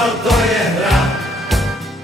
fotbal to je hra.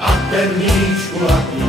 A ten míč kulatý,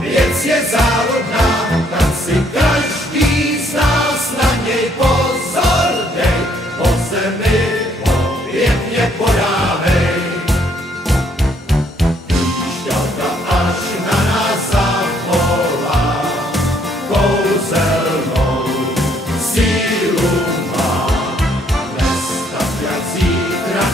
věc je za